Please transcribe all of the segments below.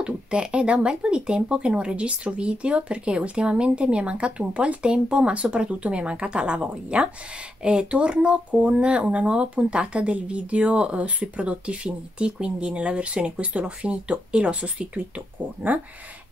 Ciao a tutte, è da un bel po' di tempo che non registro video perché ultimamente mi è mancato un po' il tempo ma soprattutto mi è mancata la voglia. Eh, torno con una nuova puntata del video eh, sui prodotti finiti, quindi nella versione questo l'ho finito e l'ho sostituito con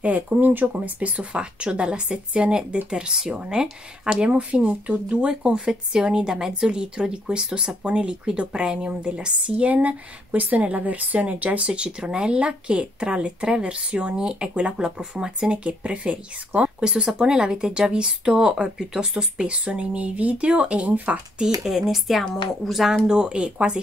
eh, comincio come spesso faccio dalla sezione detersione. Abbiamo finito due confezioni da mezzo litro di questo sapone liquido premium della Sien. Questo nella versione gelso e citronella che tra le tre versioni è quella con la profumazione che preferisco. Questo sapone l'avete già visto eh, piuttosto spesso nei miei video e infatti eh, ne stiamo usando e quasi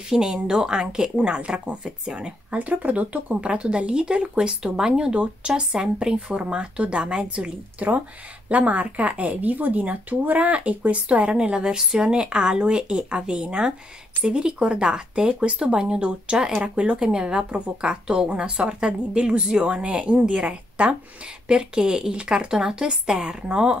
finendo anche un'altra confezione. Altro prodotto comprato da Lidl questo bagno doccia sempre sempre in formato da mezzo litro. La marca è Vivo di Natura e questo era nella versione aloe e avena. Se vi ricordate questo bagno doccia era quello che mi aveva provocato una sorta di delusione indiretta perché il cartonato esterno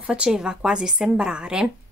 faceva quasi sembrare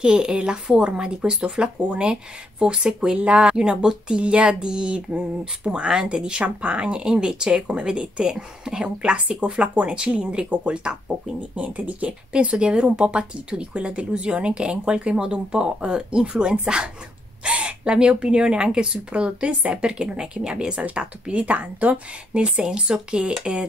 che eh, la forma di questo flacone fosse quella di una bottiglia di mm, spumante, di champagne e invece come vedete è un classico flacone cilindrico col tappo quindi niente di che. Penso di aver un po' patito di quella delusione che è in qualche modo un po' eh, influenzato la mia opinione anche sul prodotto in sé perché non è che mi abbia esaltato più di tanto nel senso che eh,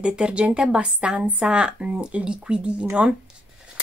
detergente abbastanza mh, mm, liquidino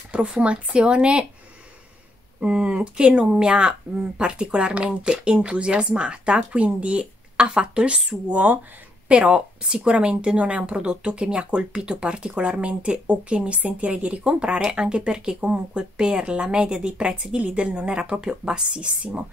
profumazione Mm, che non mi ha mh, mm, particolarmente entusiasmata quindi ha fatto il suo però sicuramente non è un prodotto che mi ha colpito particolarmente o che mi sentirei di ricomprare anche perché comunque per la media dei prezzi di Lidl non era proprio bassissimo.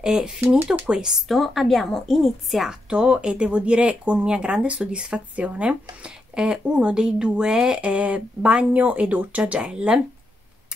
Eh, finito questo abbiamo iniziato e devo dire con mia grande soddisfazione eh, uno dei due eh, bagno e doccia gel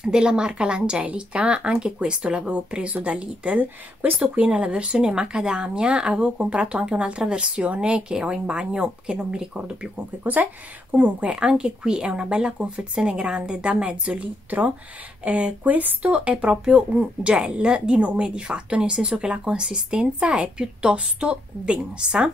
della marca L'Angelica, anche questo l'avevo preso da Lidl, questo qui nella versione macadamia, avevo comprato anche un'altra versione che ho in bagno che non mi ricordo più con che cos'è, comunque anche qui è una bella confezione grande da mezzo litro, eh, questo è proprio un gel di nome di fatto, nel senso che la consistenza è piuttosto densa,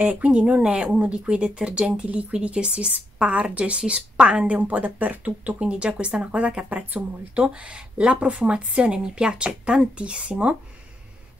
eh, quindi non è uno di quei detergenti liquidi che si sparge, si spande un po' dappertutto, quindi già questa è una cosa che apprezzo molto. La profumazione mi piace tantissimo,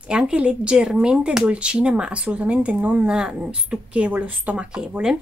è anche leggermente dolcina ma assolutamente non stucchevole o stomachevole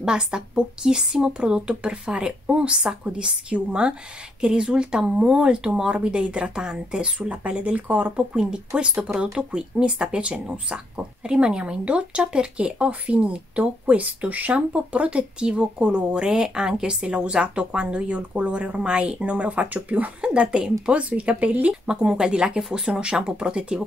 basta pochissimo prodotto per fare un sacco di schiuma che risulta molto morbida e idratante sulla pelle del corpo quindi questo prodotto qui mi sta piacendo un sacco. Rimaniamo in doccia perché ho finito questo shampoo protettivo colore anche se l'ho usato quando io il colore ormai non me lo faccio più da tempo sui capelli ma comunque al di là che fosse uno shampoo protettivo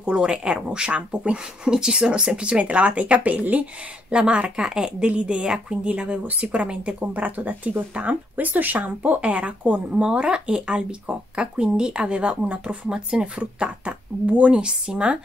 colore era uno shampoo quindi mi ci sono semplicemente lavata i capelli. La marca è dell'idea quindi la l'avevo sicuramente comprato da Tigotà questo shampoo era con mora e albicocca quindi aveva una profumazione fruttata buonissima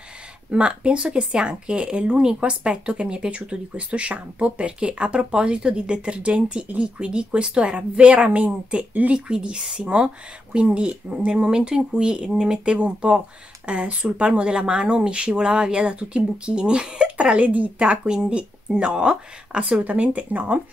ma penso che sia anche eh, l'unico aspetto che mi è piaciuto di questo shampoo perché a proposito di detergenti liquidi questo era veramente liquidissimo. Quindi nel momento in cui ne mettevo un po' eh, sul palmo della mano mi scivolava via da tutti i buchini tra le dita quindi no, assolutamente no,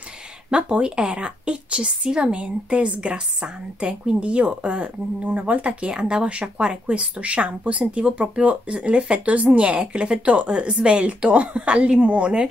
ma poi era eccessivamente sgrassante, quindi io eh, una volta che andavo a sciacquare questo shampoo sentivo proprio l'effetto snack, l'effetto eh, svelto al limone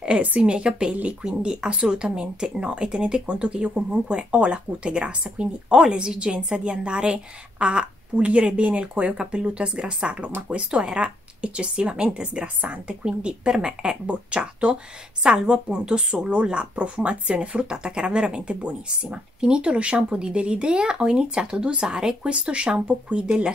eh, sui miei capelli, quindi assolutamente no, e tenete conto che io comunque ho la cute grassa, quindi ho l'esigenza di andare a pulire bene il cuoio capelluto e sgrassarlo, ma questo era eccessivamente sgrassante quindi per me è bocciato salvo appunto solo la profumazione fruttata che era veramente buonissima. Finito lo shampoo di Delidea ho iniziato ad usare questo shampoo qui della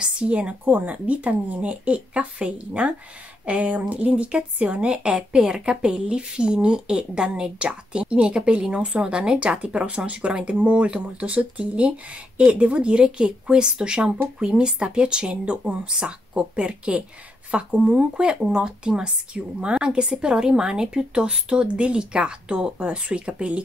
Sien con vitamine e caffeina. Eh, l'indicazione è per capelli fini e danneggiati. I miei capelli non sono danneggiati però sono sicuramente molto molto sottili e devo dire che questo shampoo qui mi sta piacendo un sacco perché fa comunque un'ottima schiuma anche se però rimane piuttosto delicato eh, sui capelli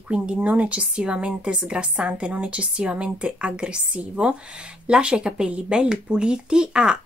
quindi non eccessivamente sgrassante non eccessivamente aggressivo. Lascia i capelli belli puliti ha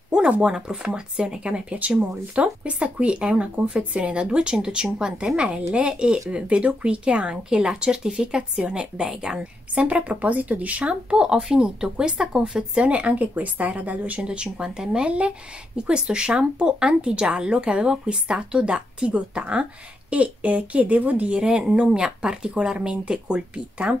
una buona profumazione che a me piace molto. Questa qui è una confezione da 250 ml e eh, vedo qui che ha anche la certificazione vegan. Sempre a proposito di shampoo ho finito questa confezione anche questa era da 250 ml di questo shampoo antigiallo che avevo acquistato da Tigotà e eh, che devo dire non mi ha particolarmente colpita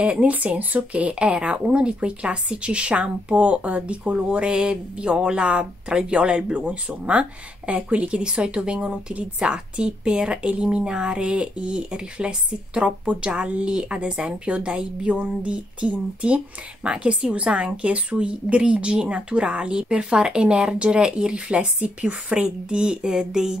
eh, nel senso che era uno di quei classici shampoo eh, di colore viola tra il viola e il blu insomma eh, quelli che di solito vengono utilizzati per eliminare i riflessi troppo gialli ad esempio dai biondi tinti ma che si usa anche sui grigi naturali per far emergere i riflessi più freddi eh, dei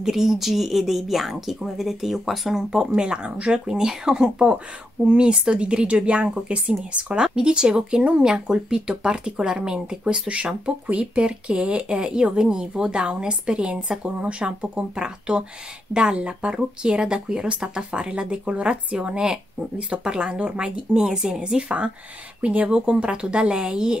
grigi e dei bianchi. Come vedete io qua sono un po' melange quindi ho un po' un misto di grigio e bianco che si mescola. Vi dicevo che non mi ha colpito particolarmente questo shampoo qui perché eh, io venivo da un'esperienza con uno shampoo comprato dalla parrucchiera da cui ero stata a fare la decolorazione vi sto parlando ormai di mesi e mesi fa. Quindi avevo comprato da lei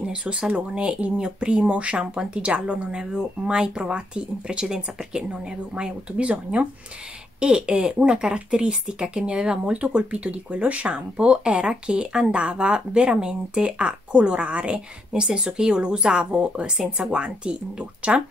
nel suo salone il mio primo shampoo antigiallo. Non ne avevo mai provati in precedenza perché non ne avevo mai avuto bisogno e eh, una caratteristica che mi aveva molto colpito di quello shampoo era che andava veramente a colorare nel senso che io lo usavo eh, senza guanti in doccia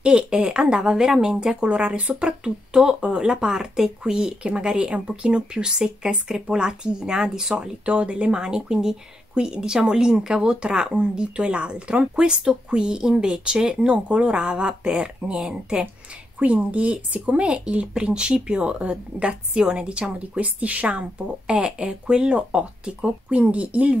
e eh, andava veramente a colorare soprattutto eh, la parte qui che magari è un pochino più secca e screpolatina di solito delle mani quindi qui diciamo l'incavo tra un dito e l'altro. Questo qui invece non colorava per niente quindi siccome il principio eh, d'azione diciamo di questi shampoo è eh, quello ottico quindi il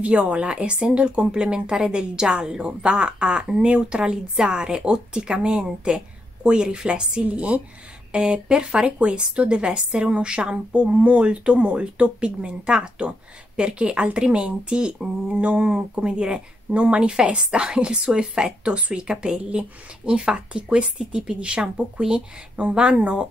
viola essendo il complementare del giallo va a neutralizzare otticamente quei riflessi lì eh, per fare questo deve essere uno shampoo molto molto pigmentato perché altrimenti non, dire, non manifesta il suo effetto sui capelli. Infatti questi tipi di shampoo qui non vanno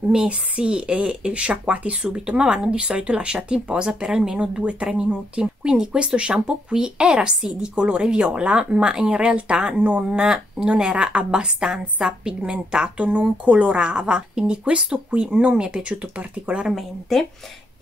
messi e, e sciacquati subito ma vanno di solito lasciati in posa per almeno 2-3 minuti. Quindi questo shampoo qui era sì di colore viola ma in realtà non, non era abbastanza pigmentato non colorava. Quindi questo qui non mi è piaciuto particolarmente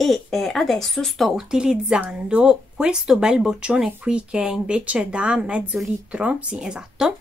e eh, adesso sto utilizzando questo bel boccione qui che è invece da mezzo litro sì esatto.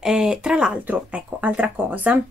Eh, tra l'altro ecco altra cosa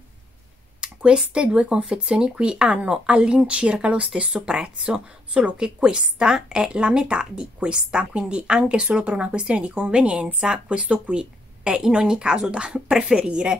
queste due confezioni qui hanno all'incirca lo stesso prezzo solo che questa è la metà di questa. Quindi anche solo per una questione di convenienza questo qui è in ogni caso da preferire.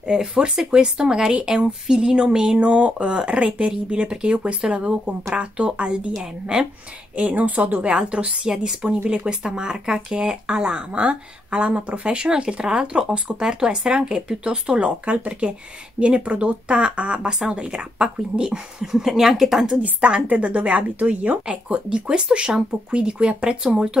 Eh, forse questo magari è un filino meno eh, reperibile perché io questo l'avevo comprato al DM e non so dove altro sia disponibile questa marca che è Alama, Alama Professional che tra l'altro ho scoperto essere anche piuttosto local perché viene prodotta a Bassano del Grappa quindi neanche tanto distante da dove abito io. Ecco, di questo shampoo qui di cui apprezzo molto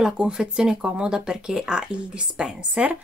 la confezione comoda perché ha il dispenser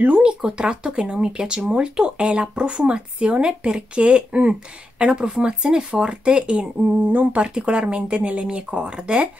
L'unico tratto che non mi piace molto è la profumazione perché mm, è una profumazione forte e non particolarmente nelle mie corde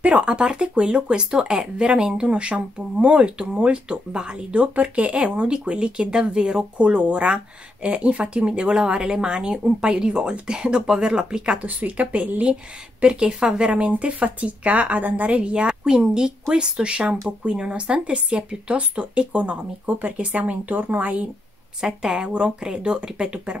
però a parte quello questo è veramente uno shampoo molto molto valido perché è uno di quelli che davvero colora. Eh, infatti io mi devo lavare le mani un paio di volte dopo averlo applicato sui capelli perché fa veramente fatica ad andare via. Quindi questo shampoo qui nonostante sia piuttosto economico perché siamo intorno ai 7 euro credo ripeto per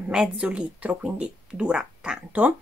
mezzo litro quindi dura tanto.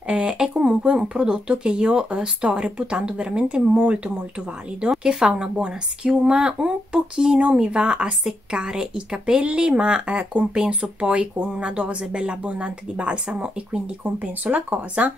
Eh, è comunque un prodotto che io eh, sto reputando veramente molto molto valido che fa una buona schiuma un pochino mi va a seccare i capelli ma eh, compenso poi con una dose bella abbondante di balsamo e quindi compenso la cosa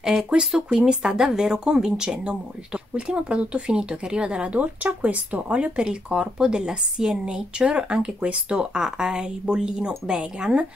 eh, questo qui mi sta davvero convincendo molto. Ultimo prodotto finito che arriva dalla doccia questo olio per il corpo della CN Nature anche questo ha, ha il bollino vegan.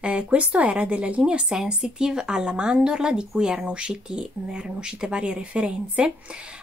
Eh, questo era della linea Sensitive alla mandorla di cui erano, usciti, erano uscite varie referenze.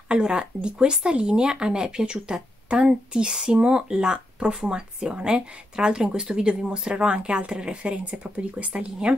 Allora di questa linea a me è piaciuta tantissimo la profumazione. Tra l'altro in questo video vi mostrerò anche altre referenze proprio di questa linea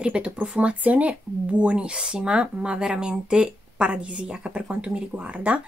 ripeto profumazione buonissima ma veramente paradisiaca per quanto mi riguarda.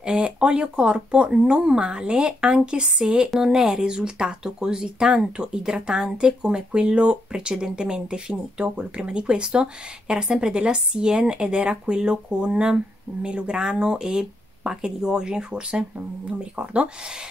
Eh, olio corpo non male anche se non è risultato così tanto idratante come quello precedentemente finito quello prima di questo. Era sempre della Sien ed era quello con melograno e pacche di goji forse non, non mi ricordo.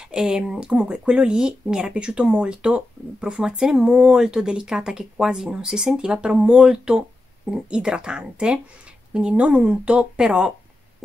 E, ehm, comunque quello lì mi era piaciuto molto profumazione molto delicata che quasi non si sentiva però molto mm, idratante. Quindi non unto però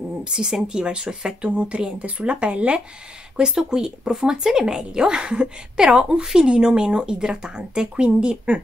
Mm, si sentiva il suo effetto nutriente sulla pelle. Questo qui profumazione meglio però un filino meno idratante. Quindi mm.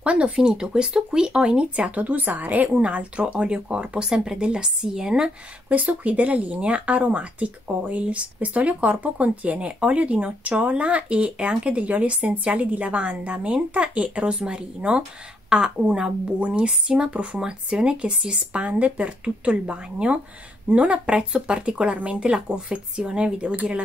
Quando ho finito questo qui ho iniziato ad usare un altro olio corpo sempre della Sien questo qui della linea Aromatic Oils. Questo olio corpo contiene olio di nocciola e anche degli oli essenziali di lavanda menta e rosmarino. Ha una buonissima profumazione che si espande per tutto il bagno non apprezzo particolarmente la confezione vi devo dire la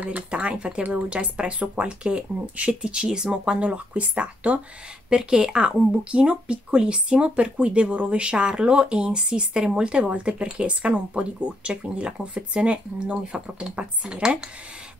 verità infatti avevo già espresso qualche mh, scetticismo quando l'ho acquistato perché ha un buchino piccolissimo per cui devo rovesciarlo e insistere molte volte perché escano un po' di gocce quindi la confezione non mi fa proprio impazzire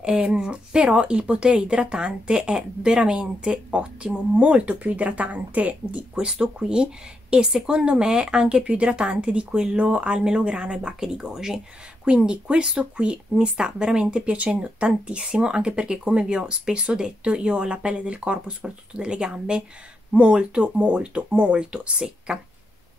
ehm, però il potere idratante è veramente ottimo, molto più idratante di questo qui e secondo me anche più idratante di quello al melograno e bacche di goji. Quindi questo qui mi sta veramente piacendo tantissimo anche perché come vi ho spesso detto io ho la pelle del corpo soprattutto delle gambe molto molto molto secca.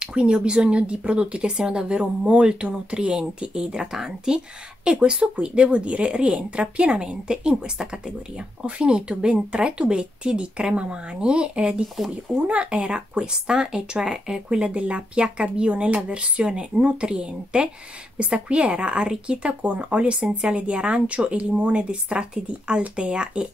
Quindi ho bisogno di prodotti che siano davvero molto nutrienti e idratanti e questo qui devo dire rientra pienamente in questa categoria. Ho finito ben tre tubetti di crema mani eh, di cui una era questa e cioè eh, quella della pH bio nella versione nutriente. Questa qui era arricchita con olio essenziale di arancio e limone ed estratti di altea e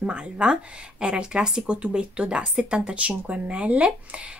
malva. Era il classico tubetto da 75 ml.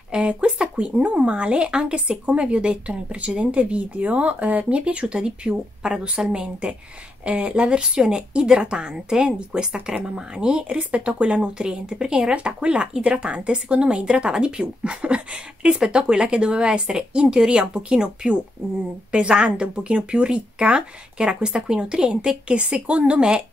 Eh, questa qui non male anche se come vi ho detto nel precedente video eh, mi è piaciuta di più paradossalmente eh, la versione idratante di questa crema mani rispetto a quella nutriente perché in realtà quella idratante secondo me idratava di più rispetto a quella che doveva essere in teoria un pochino più mh, mm, pesante un pochino più ricca che era questa qui nutriente che secondo me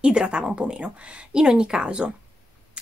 idratava un po' meno. In ogni caso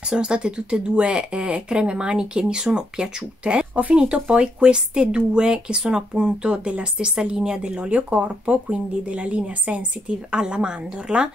sono state tutte e due eh, creme mani che mi sono piaciute. Ho finito poi queste due che sono appunto della stessa linea dell'olio corpo quindi della linea sensitive alla mandorla.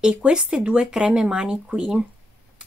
E queste due creme mani qui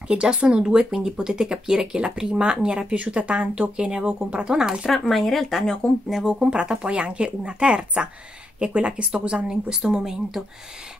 che già sono due quindi potete capire che la prima mi era piaciuta tanto che ne avevo comprata un'altra ma in realtà ne, ne avevo comprata poi anche una terza che è quella che sto usando in questo momento.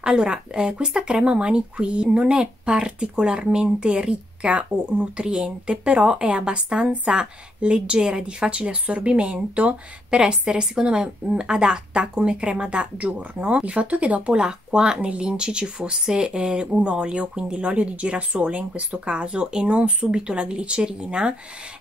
Allora eh, questa crema mani qui non è particolarmente ricca ricca o nutriente, però è abbastanza leggera di facile assorbimento per essere secondo me mm, adatta come crema da giorno. Il fatto che dopo l'acqua nell'inci ci fosse eh, un olio, quindi l'olio di girasole in questo caso, e non subito la glicerina,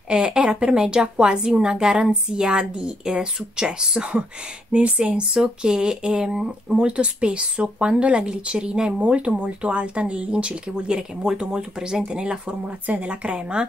eh, era per me già quasi una garanzia di eh, successo, nel senso che ehm, molto spesso quando la glicerina è molto molto alta nell'inci, il che vuol dire che è molto molto presente nella formazione, formulazione della crema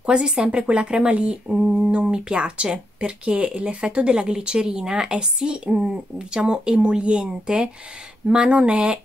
quasi sempre quella crema lì non mi piace perché l'effetto della glicerina è sì diciamo emoliente ma non è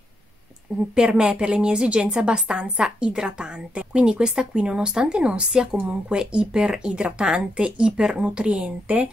per me, per le mie esigenze, abbastanza idratante. Quindi questa qui, nonostante non sia comunque iper idratante, iper nutriente,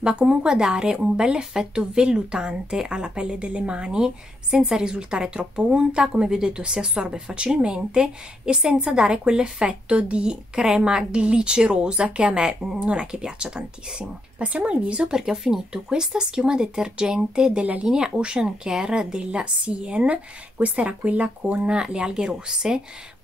va comunque a dare un bel effetto vellutante alla pelle delle mani senza risultare troppo unta, come vi ho detto si assorbe facilmente e senza dare quell'effetto di crema glicerosa che a me non è che piaccia tantissimo. Passiamo al viso perché ho finito questa schiuma detergente della linea Ocean Care della Sien, questa era quella con le alghe rosse,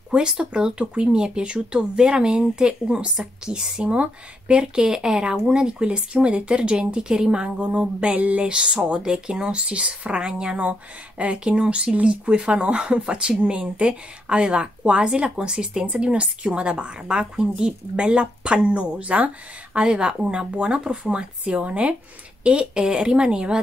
questo prodotto qui mi è piaciuto veramente un sacchissimo perché era una di quelle schiume detergenti che rimangono belle sode, che non si sfragnano, eh, che non si liquefano facilmente, aveva quasi la consistenza di una schiuma da barba, quindi bella pannosa, aveva una buona profumazione e eh, rimaneva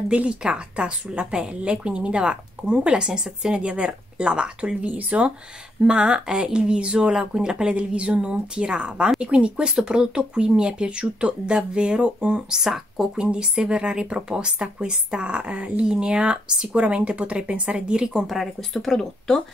delicata sulla pelle, quindi mi dava comunque la sensazione di aver lavato il viso ma eh, il viso la, quindi la pelle del viso non tirava. E quindi questo prodotto qui mi è piaciuto davvero un sacco. Quindi se verrà riproposta questa eh, linea sicuramente potrei pensare di ricomprare questo prodotto.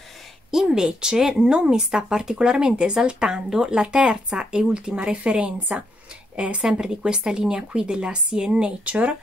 Invece non mi sta particolarmente esaltando la terza e ultima referenza eh, sempre di questa linea qui della CN Nature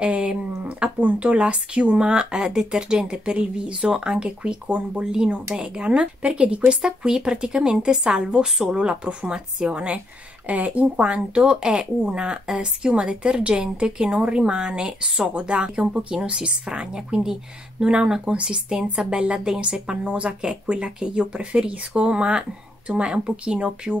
ehm, appunto la schiuma eh, detergente per il viso anche qui con bollino vegan perché di questa qui praticamente salvo solo la profumazione eh, in quanto è una eh, schiuma detergente che non rimane soda che un pochino si sfragna quindi non ha una consistenza bella densa e pannosa che è quella che io preferisco ma insomma è un pochino più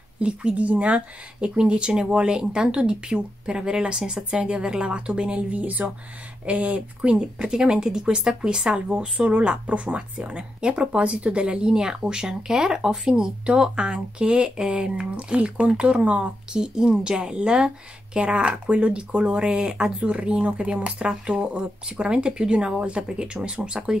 liquidina e quindi ce ne vuole intanto di più per avere la sensazione di aver lavato bene il viso e quindi praticamente di questa qui salvo solo la profumazione e a proposito della linea Ocean Care ho finito anche ehm, il contorno occhi in gel che era quello di colore azzurrino che vi ho mostrato eh, sicuramente più di una volta perché ci ho messo un sacco di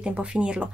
tempo a finirlo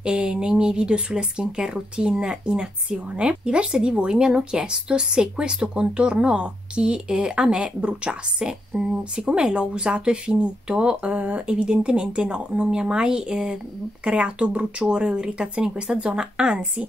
e nei miei video sulla skincare routine in azione. Diverse di voi mi hanno chiesto se questo contorno occhi eh, a me bruciasse. Mm, siccome l'ho usato e finito, eh, evidentemente no, non mi ha mai eh, creato bruciore o irritazione in questa zona, anzi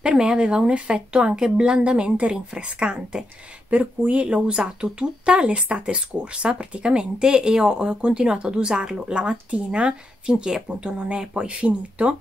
per me aveva un effetto anche blandamente rinfrescante per cui l'ho usato tutta l'estate scorsa praticamente e ho eh, continuato ad usarlo la mattina finché appunto non è poi finito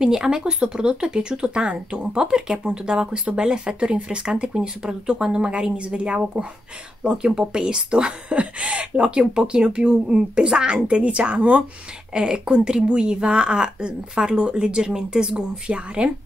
quindi a me questo prodotto è piaciuto tanto, un po' perché appunto dava questo bel effetto rinfrescante, quindi soprattutto quando magari mi svegliavo con l'occhio un po' pesto, l'occhio un pochino più mm, pesante, diciamo, eh, contribuiva a eh, farlo leggermente sgonfiare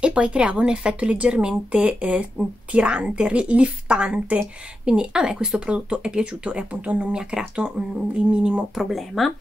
e poi creava un effetto leggermente eh, tirante, liftante, quindi a me questo prodotto è piaciuto e appunto non mi ha creato mm, il minimo problema.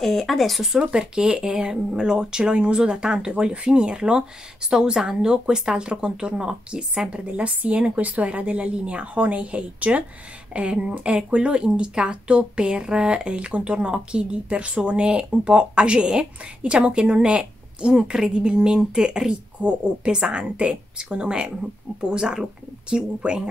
E adesso solo perché eh, lo, ce l'ho in uso da tanto e voglio finirlo, sto usando quest'altro contorno occhi, sempre della Sien, questo era della linea Honey Age, ehm, è quello indicato per eh, il contorno occhi di persone un po' âgée, diciamo che non è incredibilmente ricco o pesante, secondo me può usarlo chiunque in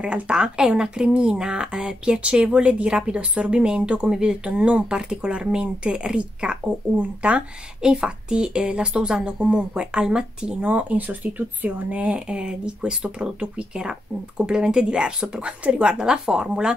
realtà, è una cremina eh, piacevole di rapido assorbimento, come vi ho detto non particolarmente ricca o unta. E infatti eh, la sto usando comunque al mattino in sostituzione eh, di questo prodotto qui che era mm, completamente diverso per quanto riguarda la formula,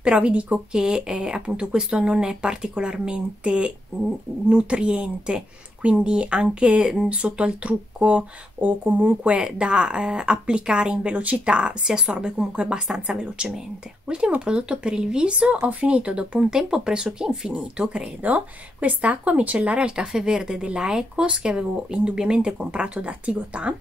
però vi dico che eh, appunto questo non è particolarmente mm, nutriente quindi anche mh, sotto al trucco o comunque da eh, applicare in velocità si assorbe comunque abbastanza velocemente. Ultimo prodotto per il viso, ho finito dopo un tempo pressoché infinito credo, quest'acqua micellare al caffè verde della Ecos che avevo indubbiamente comprato da Tigotà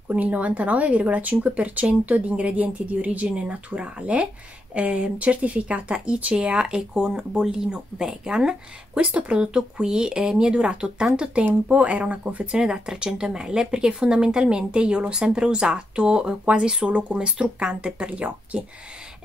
con il 99,5% di ingredienti di origine naturale eh, certificata ICEA e con bollino vegan. Questo prodotto qui eh, mi è durato tanto tempo, era una confezione da 300 ml perché fondamentalmente io l'ho sempre usato eh, quasi solo come struccante per gli occhi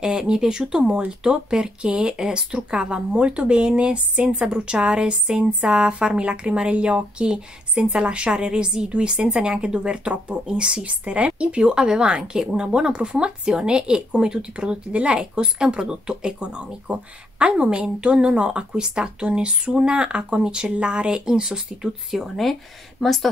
eh, mi è piaciuto molto perché eh, struccava molto bene senza bruciare, senza farmi lacrimare gli occhi, senza lasciare residui, senza neanche dover troppo insistere. In più aveva anche una buona profumazione e come tutti i prodotti della Ecos è un prodotto economico. Al momento non ho acquistato nessuna acqua micellare in sostituzione, ma sto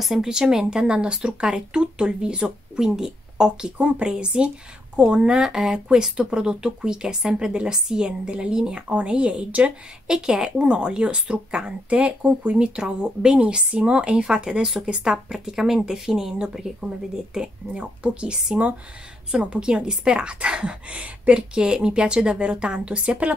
semplicemente andando a struccare tutto il viso, quindi occhi compresi, con eh, questo prodotto qui che è sempre della Sien della linea Honey Age e che è un olio struccante con cui mi trovo benissimo. E infatti adesso che sta praticamente finendo perché come vedete ne ho pochissimo sono un pochino disperata perché mi piace davvero tanto sia per la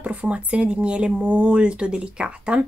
profumazione di miele molto delicata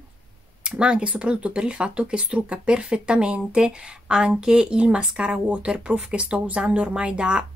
ma anche e soprattutto per il fatto che strucca perfettamente anche il mascara waterproof che sto usando ormai da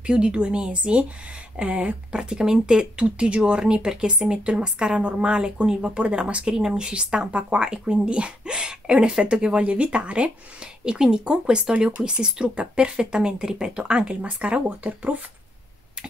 più di due mesi, eh, praticamente tutti i giorni, perché se metto il mascara normale con il vapore della mascherina mi si stampa qua e quindi è un effetto che voglio evitare. E quindi con questo olio qui si strucca perfettamente, ripeto, anche il mascara waterproof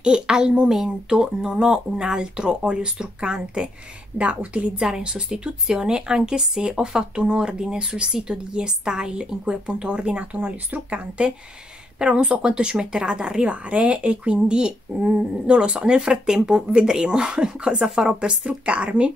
e al momento non ho un altro olio struccante da utilizzare in sostituzione anche se ho fatto un ordine sul sito di YesStyle in cui appunto ho ordinato un olio struccante però non so quanto ci metterà ad arrivare e quindi mh, mm, non lo so, nel frattempo vedremo cosa farò per struccarmi.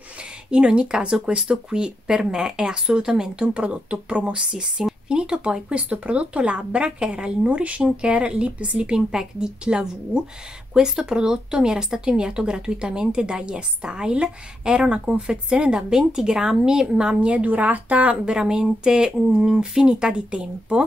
In ogni caso questo qui per me è assolutamente un prodotto promossissimo. Finito poi questo prodotto labbra che era il Nourishing Care Lip Sleeping Pack di Clavou, questo prodotto mi era stato inviato gratuitamente da YesStyle, era una confezione da 20 grammi ma mi è durata veramente un'infinità di tempo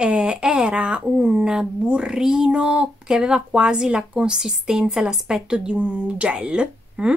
eh, era un burrino che aveva quasi la consistenza e l'aspetto di un gel mm?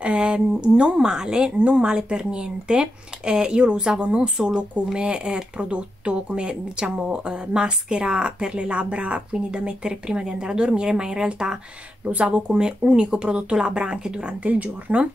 eh, non male non male per niente eh, io lo usavo non solo come eh, prodotto come diciamo eh, maschera per le labbra quindi da mettere prima di andare a dormire ma in realtà lo usavo come unico prodotto labbra anche durante il giorno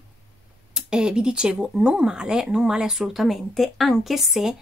vi dicevo non male non male assolutamente anche se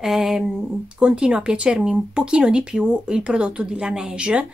ehm, continua a piacermi un pochino di più il prodotto di Laneige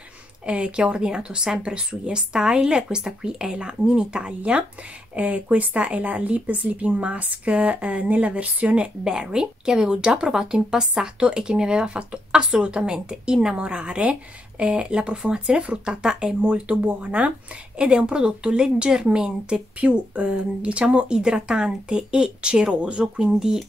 eh, che ho ordinato sempre su YesStyle, questa qui è la mini taglia, eh, questa è la Lip Sleeping Mask eh, nella versione Berry che avevo già provato in passato e che mi aveva fatto assolutamente innamorare. Eh, la profumazione fruttata è molto buona ed è un prodotto leggermente più eh, diciamo idratante e ceroso quindi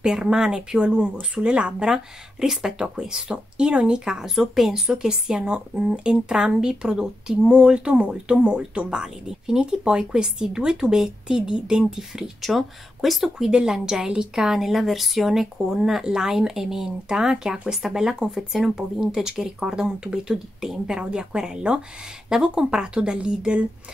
permane più a lungo sulle labbra rispetto a questo. In ogni caso penso che siano mh, entrambi prodotti molto molto molto validi. Finiti poi questi due tubetti di dentifricio, questo qui dell'Angelica nella versione con lime e menta che ha questa bella confezione un po' vintage che ricorda un tubetto di tempera o di acquerello, l'avevo comprato da Lidl,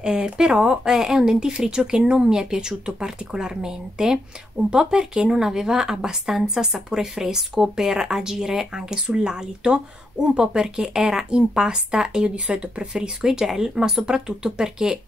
eh, però eh, è un dentifricio che non mi è piaciuto particolarmente, un po' perché non aveva aveva abbastanza sapore fresco per agire anche sull'alito, un po' perché era in pasta e io di solito preferisco i gel, ma soprattutto perché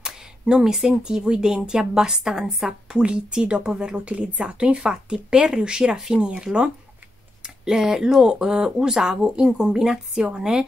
non mi sentivo i denti abbastanza puliti dopo averlo utilizzato. Infatti, per riuscire a finirlo, eh, lo eh, usavo in combinazione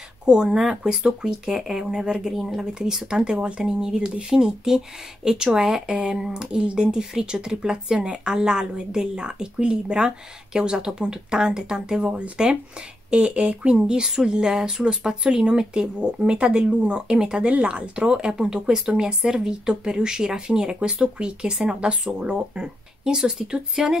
con questo qui che è un evergreen, l'avete visto tante volte nei miei video definiti, e cioè ehm, il dentifricio triplazione all'aloe della Equilibra, che ho usato appunto tante tante volte, e, e quindi sul, sullo spazzolino mettevo metà dell'uno e metà dell'altro e appunto questo mi è servito per riuscire a finire questo qui che se no da solo... Mm. In sostituzione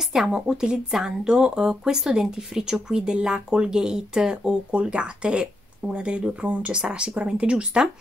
stiamo utilizzando uh, questo dentifricio qui della Colgate o Colgate, una delle due pronunce sarà sicuramente giusta,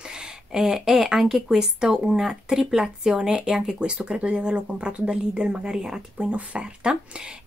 eh, è anche questo una triplazione e anche questo credo di averlo comprato da Lidl, magari era tipo in offerta,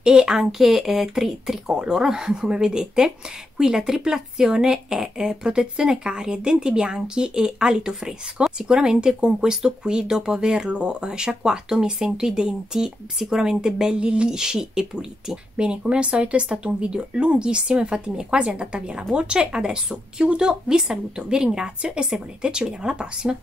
e anche eh, tri tricolor, come vedete. Qui la triplazione è eh, protezione carie, denti bianchi e alito fresco. Sicuramente con questo qui, dopo averlo eh, sciacquato, mi sento i denti sicuramente belli lisci e puliti. Bene, come al solito è stato un video lunghissimo, infatti mi è quasi andata via la voce. Adesso chiudo, vi saluto, vi ringrazio e se volete ci vediamo alla prossima.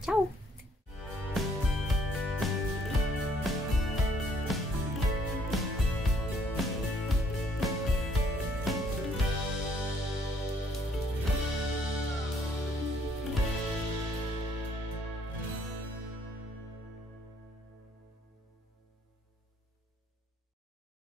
Ciao!